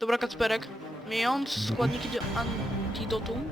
Dobra, Kacperek. Mając składniki do antidotum,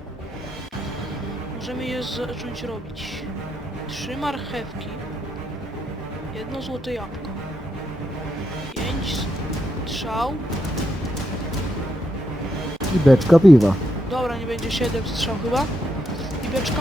możemy je zacząć robić. Trzy marchewki, jedno złote jabłko, pięć strzał, I beczka piwa. dobra, nie będzie siedem strzał chyba, i beczka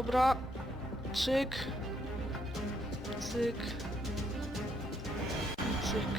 Dobra, cyk, cyk, cyk.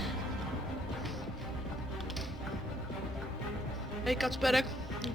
Ej Kacperek,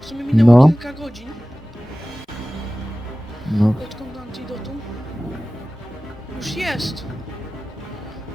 w sumie minęło No. kilka godzin, No, odkąd antidotum. Już jest!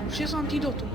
Już jest antidotum.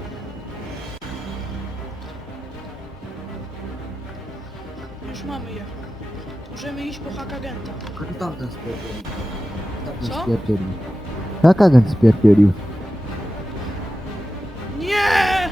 Już mamy je. Możemy iść po Hakagenta. Tamten spokój. Co? spierdzielił. Jak agent spierdzielił? Nie!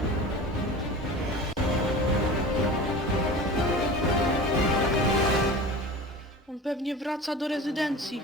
On pewnie wraca do rezydencji.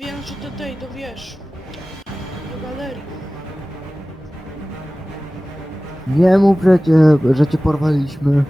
Wiem, że do tej, do wiesz. Do galerii. Nie mów, że cię, że cię porwaliśmy.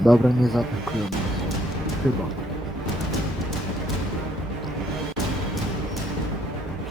Dobra, nie zaatakują nas. Chyba.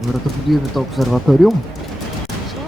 Dobra, to budujemy to obserwatorium? Co?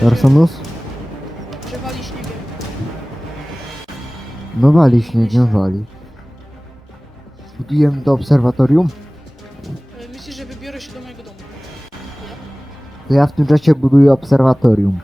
Personus? Że wali śniegiem. No wali śniegiem, wali. Budujemy to obserwatorium? E, Myślisz, że wybiorę się do mojego domu? To ja w tym czasie buduję obserwatorium.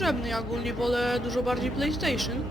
Potrzebny, ja ogólnie wolę dużo bardziej PlayStation.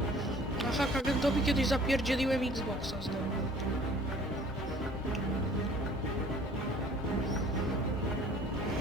A Hakagentowi kiedyś zapierdzieliłem Xboxa z domu.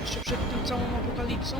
Jeszcze przed tym całą apokalipsą.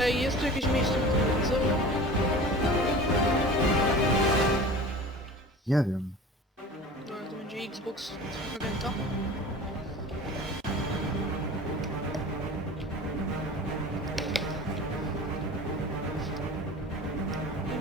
Ej, jest tu jakieś miejsce na telewizor? Nie wiem. Dobra, to będzie Xbox agenta.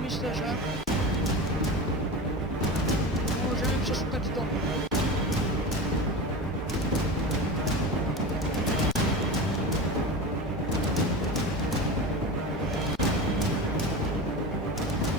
Myślę, że możemy przeszukać dom.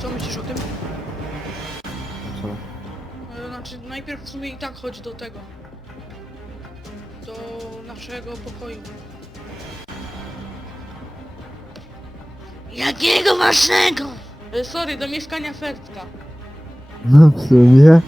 Co myślisz o tym? Co? E, Znaczy, najpierw w sumie i tak chodź do tego. Do naszego pokoju. Jakiego waszego? E, sorry, do mieszkania Fertka. No w sumie.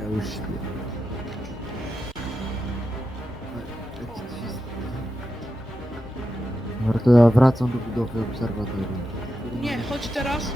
Ja już śpię. Dobra, to ja wracam do budowy obserwatorium. Nie, chodź teraz.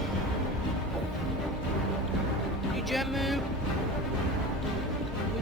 Idziemy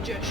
gdzieś.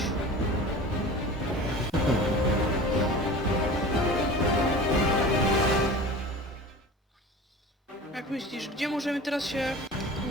Myślisz, gdzie możemy teraz się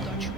udać?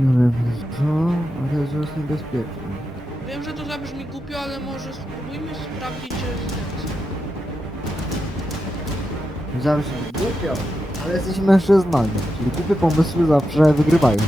Nie wiem co, ale że jest niebezpieczne. Wiem, że to zabrzmi głupio, ale może spróbujmy sprawdzić rezydencję. Zawsze głupio, ale jesteśmy mężczyznami, czyli głupie pomysły zawsze wygrywają.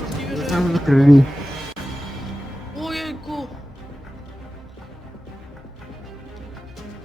Możliwe, że...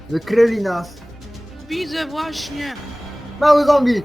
Wykryli nas! Widzę właśnie! Mały zombie!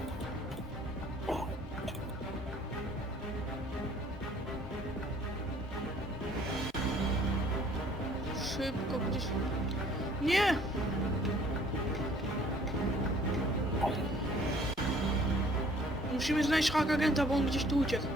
Szybko gdzieś... Nie! Musimy znaleźć hak agenta, bo on gdzieś tu uciekł.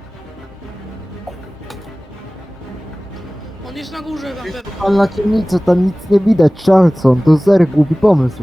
On jest na górze na pewno. Palna ciemnica, tam nic nie widać, Charlson, to zer głupi pomysł.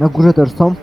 Na górze też są?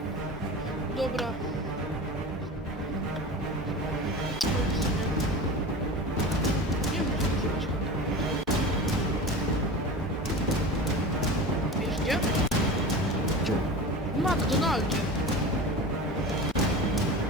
McDonaldzie.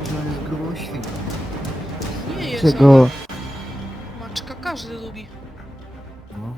To jest grubą świnką. Nie jest, Czego? ale Maczka każdy lubi. No.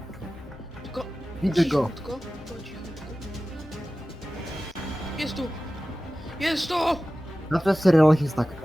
Tylko Widzę go. cichutko. To. Jest tu! Jest tu! Na w serialach jest tak.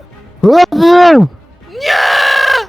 Nie!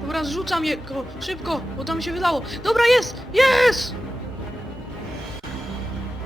Dobra, zrzucam je szybko, bo tam się wylało. Dobra, jest! Jest!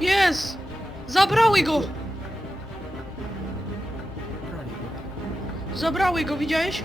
Jest! Zabrały go! Zabrały go, widziałeś?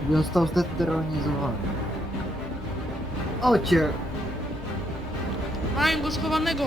Czyli został zdeterminizowany. Ocie! Mają go schowanego.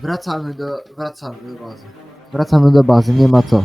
Wracamy do... wracamy do bazy. Wracamy do bazy, nie ma co.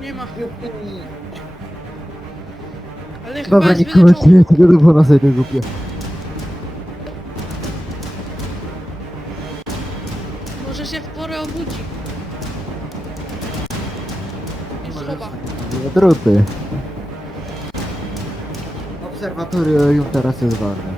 Nie ma. Ale chyba Dobra, jest nie wyleczony. komentuję tego, to było na sobie głupie. Może się w porę obudzi. I schowa. Druty. Obserwatorium. Teraz jest ważne.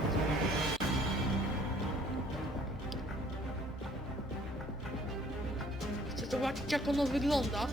Chcę zobaczyć jak ono wygląda.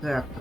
To jak to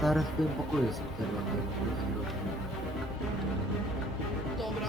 Zaraz w tym pokoju jest. Dobra.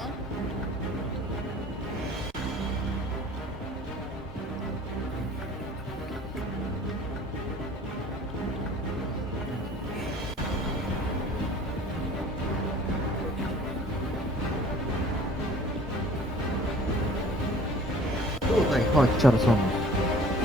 Tutaj, Chodź, Charsonów.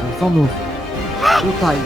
Charsonów! tutaj!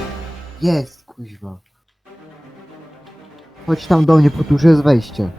Jest, kuźwa. Chodź tam do mnie, bo tu już jest wejście.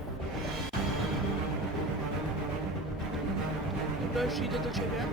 Dobra, już idę do ciebie.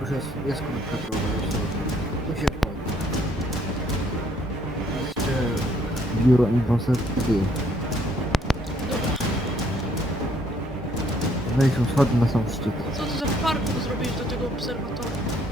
Już jest, jest krótka droga, jeszcze. Tu się wchodzi. Jeszcze... Biuro Infoserwity. Dobra. Wejdź, schody na sam szczyt. Co to za parkour zrobiłeś do tego obserwatorium?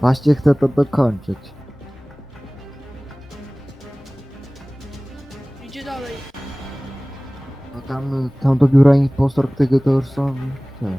Właśnie chcę to dokończyć. Idzie dalej. No tam, tam do biura impostor tego to już są te.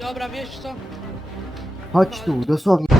Dobra, wiesz co? Chodź tu, dosłownie.